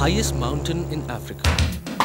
highest mountain in Africa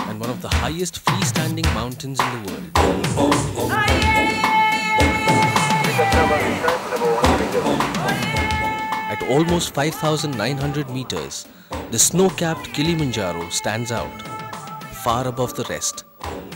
and one of the highest freestanding mountains in the world. At almost 5,900 meters, the snow-capped Kilimanjaro stands out, far above the rest,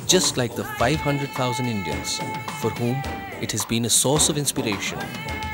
just like the 500,000 Indians for whom it has been a source of inspiration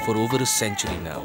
for over a century now.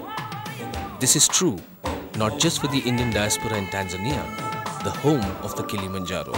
This is true not just for the Indian diaspora in Tanzania, the home of the Kilimanjaro,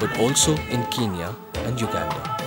but also in Kenya and Uganda.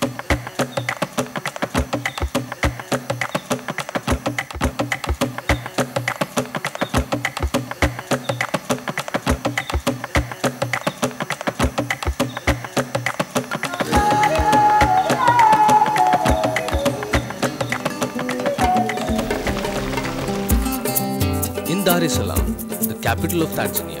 Dar es Salaam, the capital of Tanzania,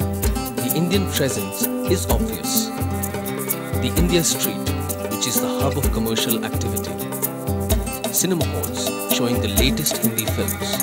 the Indian presence is obvious. The India Street, which is the hub of commercial activity. Cinema halls showing the latest Hindi films.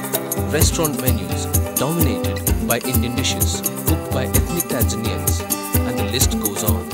Restaurant menus dominated by Indian dishes cooked by ethnic Tanzanians, and the list goes on.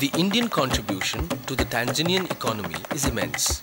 The Indian contribution to the Tanzanian economy is immense.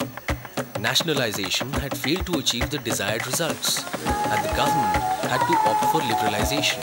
Nationalization had failed to achieve the desired results, and the government had to opt for liberalization.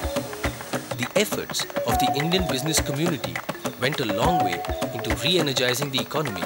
The efforts of the Indian business community went a long way into re energizing the economy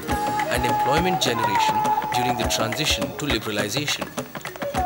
and employment generation during the transition to liberalization.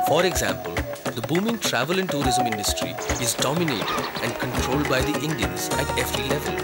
For example, the booming travel and tourism industry is dominated and controlled by the Indians at every level,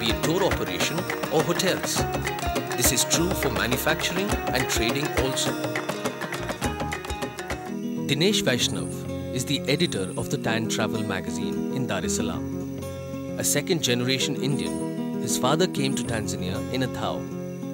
be it tour operation or hotels. This is true for manufacturing and trading also. Dinesh Vaishnav is the editor of the Tan Travel magazine in Dar es Salaam. A second generation Indian, his father came to Tanzania in a dhow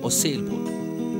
or sailboat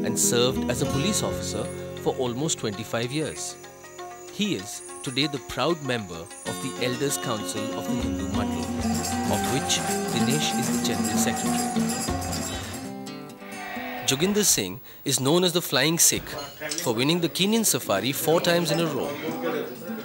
and served as a police officer for almost 25 years. He is today the proud member of the Elders Council of the Hindu Mandal, of which Dinesh is the General Secretary. Joginder Singh is known as the Flying Sikh for winning the Kenyan safari four times in a row.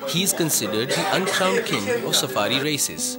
He is considered the uncrowned king of safari races,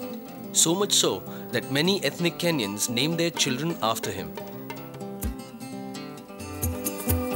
so much so that many ethnic Kenyans name their children after him.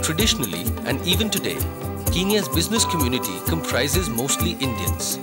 Traditionally, and even today, Kenya's business community comprises mostly Indians,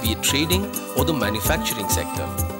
be it trading or the manufacturing sector.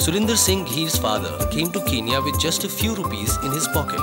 Surinder Singh Gheer's father came to Kenya with just a few rupees in his pocket.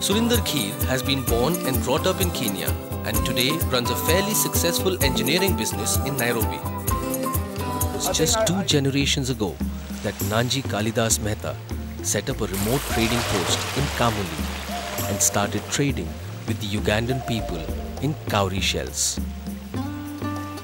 Surinder Gheer has been born and brought up in Kenya and today runs a fairly successful engineering business in Nairobi. It was just two generations ago that Nanji Kalidas Mehta set up a remote trading post in Kamuli and started trading with the Ugandan people in cowrie shells.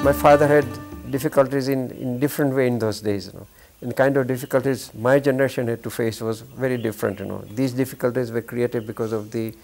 My father had difficulties in, in different way in those days, you know. And the kind of difficulties my generation had to face was very different, you know. These difficulties were created because of the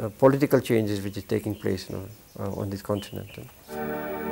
uh, political changes which is taking place, you know, uh, on this continent.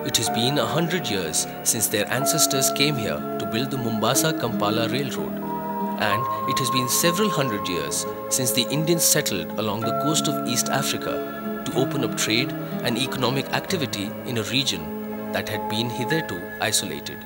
It has been a hundred years since their ancestors came here to build the Mombasa Kampala Railroad. And it has been several hundred years since the Indians settled along the coast of East Africa to open up trade and economic activity in a region that had been hitherto isolated.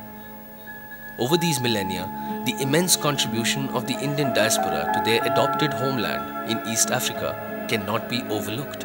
Over these millennia, the immense contribution of the Indian diaspora to their adopted homeland in East Africa cannot be overlooked.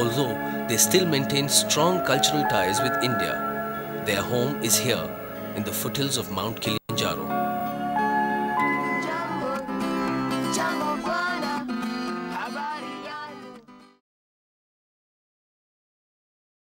Although they still maintain strong cultural ties with India, their home is here in the foothills of Mount Kilimanjaro.